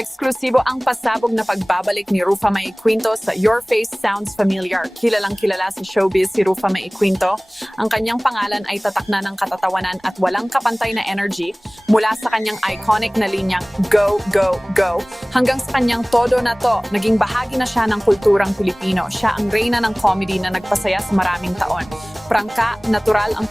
Eksklusibo ang pasabog na pagbabalik ni Rufa May Quinto sa Your Face Sounds Familiar. Kilalang kilala sa showbiz si Rufa May Quinto. Ang kanyang pangalan ay tatak na ng katatawanan at walang kapantay na energy mula sa kanyang iconic na linyang Go, Go, Go hanggang sa kanyang todo na to. Naging bahagi na siya ng kulturang Pilipino. Siya ang reyna ng comedy na nagpasaya sa maraming taon. Prangka, natural ang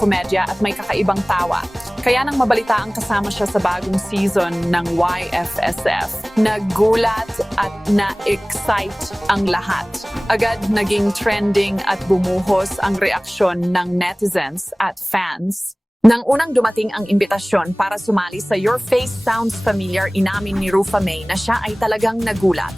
komedya at may kakaibang tawa. Kaya nang mabalita ang kasama siya sa bagong season ng YFSF, nagulat at na-excite ang lahat. Agad naging trending at bumuhos ang reaksyon ng netizens at fans. Nang unang dumating ang imbitasyon para sumali sa Your Face Sounds Familiar, inamin ni Rufa May na siya ay talagang nagulat.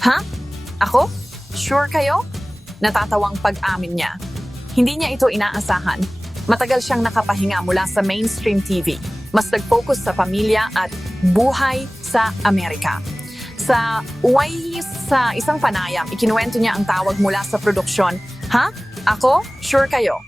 Ha? Ako? Sure kayo? Natatawang pag-amin niya. Hindi niya ito inaasahan. Matagal siyang nakapahinga mula sa mainstream TV. Mas nag-focus sa pamilya at buhay sa Amerika. Sa way sa isang panayam, ikinuwento niya ang tawag mula sa produksyon, Ha? Ako? Sure kayo?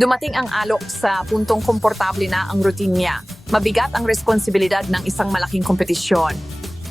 Dumating ang alok sa puntong komportable na ang routine niya. Mabigat ang responsibilidad ng isang malaking kompetisyon.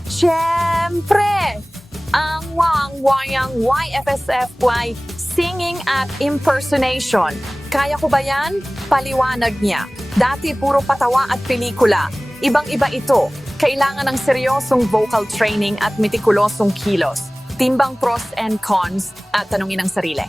Siyempre! Ang wang wayang YFSFY singing at impersonation. Kaya ko ba yan? Paliwanag niya. Dati puro patawa at pelikula. Ibang-iba ito. Kailangan ng seryosong vocal training at metikulosong kilos. Timbang pros and cons at tanungin ang sarili.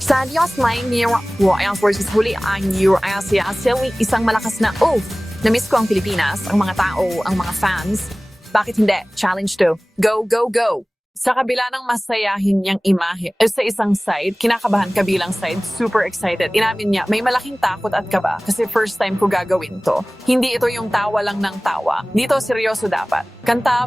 Sa Diyos may niwa ang versus huli ang New Asia Silly, isang malakas na oh, na-miss ko ang Pilipinas, ang mga tao, ang mga fans. Bakit hindi? Challenge to. Go, go, go! Sa kabila ng masayahin niyang imahe, eh, sa isang side, kinakabahan kabilang side, super excited. Inamin niya, may malaking takot at kaba kasi first time ko gagawin to. Hindi ito yung tawa lang ng tawa. Dito seryoso dapat. Kanta,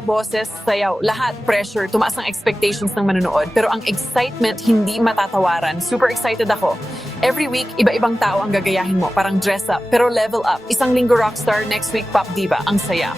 boses, sayaw, lahat pressure, tumaas ang expectations ng manonood. Pero ang excitement hindi matatawaran. Super excited ako. Every week, iba-ibang tao ang gagayahin mo, parang dress up, pero level up. Isang linggo rockstar, next week pop diva, ang saya.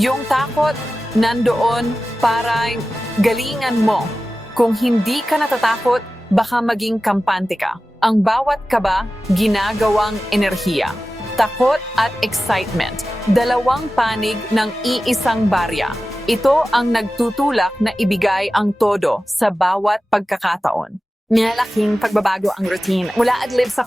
Yung takot, nandoon para galingan mo. Kung hindi ka natatakot, baka maging kampante ka. Ang bawat kaba, ginagawang enerhiya. Takot at excitement. Dalawang panig ng iisang barya. Ito ang nagtutulak na ibigay ang todo sa bawat pagkakataon. Malaking pagbabago ang routine. Mula adlib sa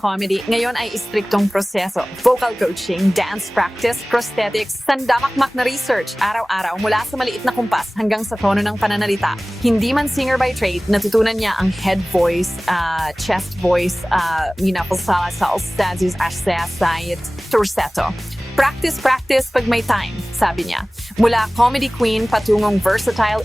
comedy, ngayon ay istriktong proseso. Vocal coaching, dance practice, prosthetics, sandamakmak na research, araw-araw mula sa maliit na kumpas hanggang sa tono ng pananalita. Hindi man singer by trade, natutunan niya ang head voice, uh, chest voice, uh, minapasala sa status asayasayit, torsetto. Practice, practice pag may time, sabi niya. Mula comedy queen patungong versatile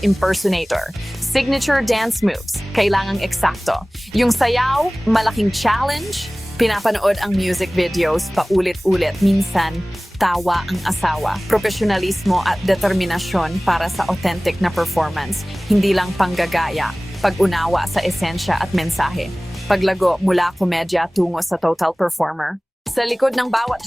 impersonator. Signature dance moves, kailangang eksakto. Yung sayaw, malaking challenge. Pinapanood ang music videos paulit-ulit. Minsan, tawa ang asawa. Profesionalismo at determinasyon para sa authentic na performance. Hindi lang panggagaya, pag-unawa sa esensya at mensahe. Paglago mula komedya tungo sa total performer. Sa likod ng bawat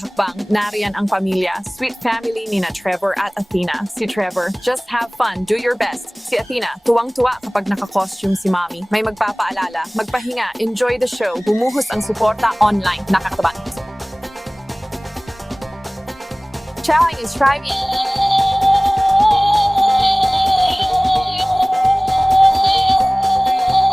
hakbang, nariyan ang pamilya, sweet family ni na Trevor at Athena. Si Trevor, just have fun, do your best. Si Athena, tuwang-tuwa kapag naka-costume si mommy. May magpapaalala, magpahinga, enjoy the show, bumuhos ang suporta online. Nakakatabang. Challenge is striving.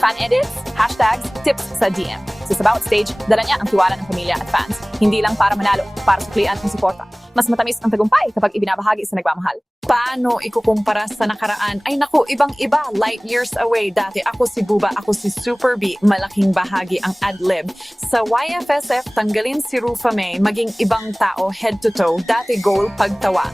fan edits, hashtags, tips sa DM. Sa bawat stage, dala niya ang tiwala ng pamilya at fans. Hindi lang para manalo, para suklian ang suporta. Mas matamis ang tagumpay kapag ibinabahagi sa nagmamahal. Paano ikukumpara sa nakaraan? Ay naku, ibang-iba, light years away. Dati ako si Buba, ako si Super B, malaking bahagi ang adlib. Sa YFSF, tanggalin si Rufa May, maging ibang tao head to toe. Dati goal, pagtawa.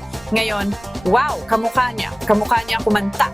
Ngayon, wow, kamukha niya. Kamukha niya kumanta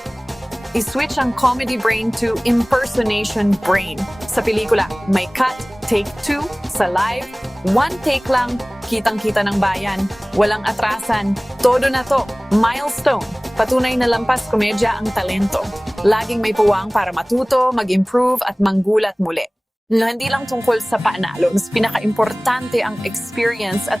i-switch ang comedy brain to impersonation brain. Sa pelikula, may cut, take two, sa live, one take lang, kitang-kita ng bayan, walang atrasan, todo na to, milestone, patunay na lampas komedya ang talento. Laging may puwang para matuto, mag-improve at manggulat muli. Na hindi lang tungkol sa panalo, mas pinaka-importante ang experience at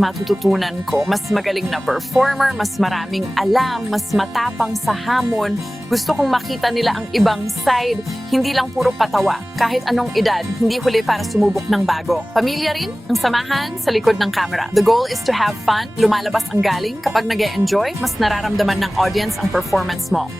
matututunan ko. Mas magaling na performer, mas maraming alam, mas matapang sa hamon. Gusto kong makita nila ang ibang side, hindi lang puro patawa. Kahit anong edad, hindi huli para sumubok ng bago. Pamilya rin ang samahan sa likod ng camera. The goal is to have fun, lumalabas ang galing. Kapag nag enjoy mas nararamdaman ng audience ang performance mo.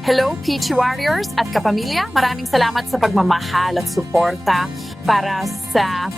Hello, Peachy Warriors at kapamilya. Maraming salamat sa pagmamahal at suporta para sa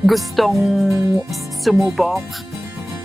gustong sumubok.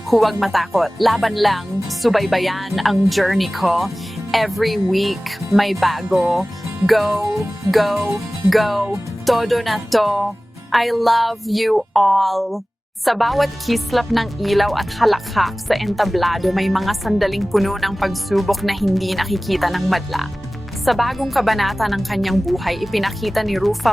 Huwag matakot. Laban lang, subaybayan ang journey ko. Every week, may bago. Go, go, go. Todo na to. I love you all. Sa bawat kislap ng ilaw at halakhak sa entablado may mga sandaling puno ng pagsubok na hindi nakikita ng madla. Sa bagong kabanata ng kanyang buhay, ipinakita ni Rufa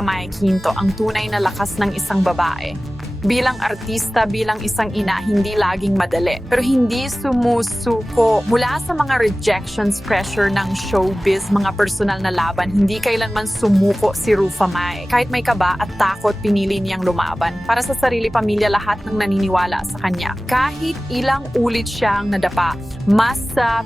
Mae Quinto ang tunay na lakas ng isang babae. Bilang artista, bilang isang ina, hindi laging madali. Pero hindi sumusuko. Mula sa mga rejections, pressure ng showbiz, mga personal na laban, hindi kailanman sumuko si Rufa Mae. Kahit may kaba at takot, pinili niyang lumaban. Para sa sarili pamilya, lahat ng naniniwala sa kanya. Kahit ilang ulit siyang nadapa, mas ah,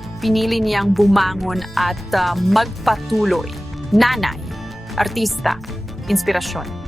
pinili niyang bumangon at ah, magpatuloy. Nanay, artista, inspirasyon.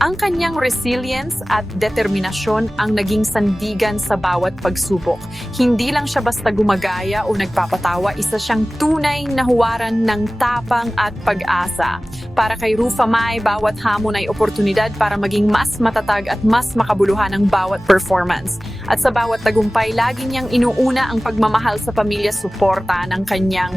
Ang kanyang resilience at determinasyon ang naging sandigan sa bawat pagsubok. Hindi lang siya basta gumagaya o nagpapatawa, isa siyang tunay na huwaran ng tapang at pag-asa. Para kay Rufa Mai, bawat hamon ay oportunidad para maging mas matatag at mas makabuluhan ang bawat performance. At sa bawat tagumpay, lagi niyang inuuna ang pagmamahal sa pamilya suporta ng kanyang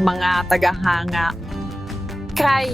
mga tagahanga. Kaya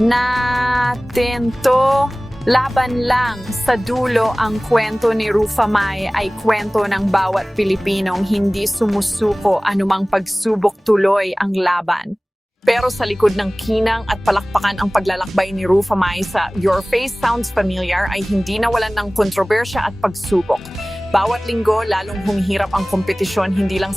natin to. Laban lang sa dulo ang kwento ni Rufa Mai ay kwento ng bawat Pilipinong hindi sumusuko anumang pagsubok tuloy ang laban. Pero sa likod ng kinang at palakpakan ang paglalakbay ni Rufa Mai sa Your Face Sounds Familiar ay hindi nawalan ng kontrobersya at pagsubok. Bawat linggo, lalong humihirap ang kompetisyon hindi lang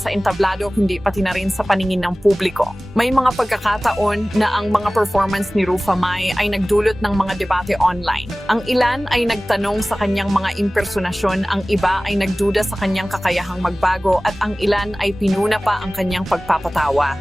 sa entablado kundi pati na rin sa paningin ng publiko. May mga pagkakataon na ang mga performance ni Rufa Mai ay nagdulot ng mga debate online. Ang ilan ay nagtanong sa kanyang mga impersonasyon, ang iba ay nagduda sa kanyang kakayahang magbago at ang ilan ay pinuna pa ang kanyang pagpapatawa.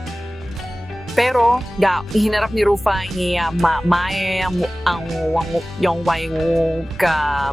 Pero, ga, ihinarap ni Rufa ni uh, ma, mae ang ang wang- yung way ka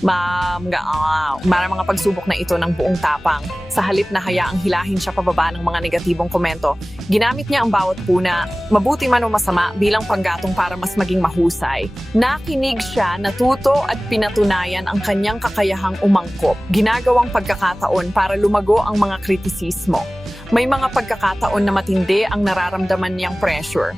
ma, ah, marang mga pagsubok na ito ng buong tapang. Sa halip na hayaang hilahin siya pababa ng mga negatibong komento, ginamit niya ang bawat puna, mabuti man o masama, bilang panggatong para mas maging mahusay. Nakinig siya, natuto at pinatunayan ang kanyang kakayahang umangkop. Ginagawang pagkakataon para lumago ang mga kritisismo. May mga pagkakataon na matindi ang nararamdaman niyang pressure,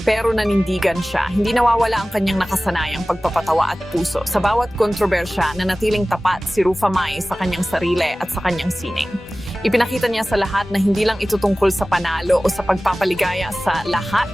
pero nanindigan siya. Hindi nawawala ang kanyang nakasanayang pagpapatawa at puso. Sa bawat kontrobersya, nanatiling tapat si Rufa Mai sa kanyang sarili at sa kanyang sining. Ipinakita niya sa lahat na hindi lang ito tungkol sa panalo o sa pagpapaligaya sa lahat.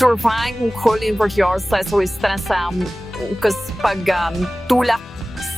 For yourself so sa kasi pag um, tulak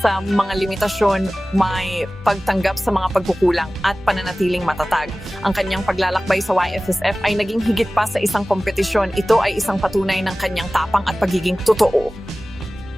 sa mga limitasyon, may pagtanggap sa mga pagkukulang at pananatiling matatag. Ang kanyang paglalakbay sa YFSF ay naging higit pa sa isang kompetisyon. Ito ay isang patunay ng kanyang tapang at pagiging totoo.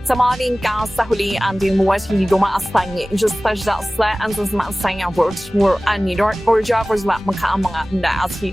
Sa maling ka sa huli ang dimuwas hindi dumaastang just touch that slat and sa maastang ang words were anidor or jobbers la magkaang mga naasi.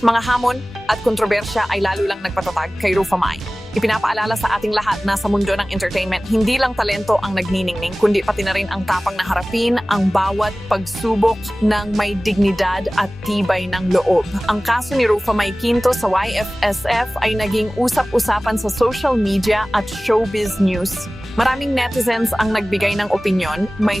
Mga hamon at kontrobersya ay lalo lang nagpatatag kay Rufa Mai. Ipinapaalala sa ating lahat na sa mundo ng entertainment, hindi lang talento ang nagniningning, kundi pati na rin ang tapang na harapin ang bawat pagsubok ng may dignidad at tibay ng loob. Ang kaso ni Rufa Quinto sa YFSF ay naging usap-usapan sa social media at showbiz news. Maraming netizens ang nagbigay ng opinyon, may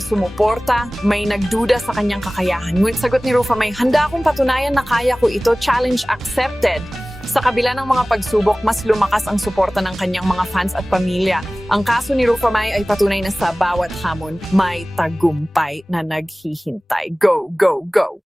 sumuporta, may nagduda sa kanyang kakayahan. Ngunit sagot ni Rufa May, handa akong patunayan na kaya ko ito, challenge accepted. Sa kabila ng mga pagsubok, mas lumakas ang suporta ng kanyang mga fans at pamilya. Ang kaso ni Rufa May ay patunay na sa bawat hamon, may tagumpay na naghihintay. Go, go, go!